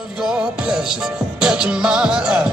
of your pleasures catching my eye.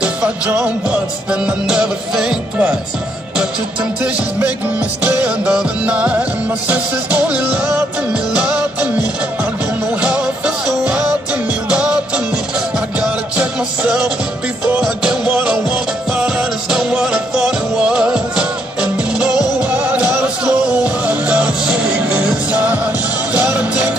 If I jump once, then I never think twice. But your temptations make me stay another night, and my senses only love to me, love to me. I don't know how it feels so wild to me, wild to me. I gotta check myself before I get what I want. Find out it's not what I thought it was. And you know I gotta slow up, gotta shake this high, gotta take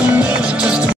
a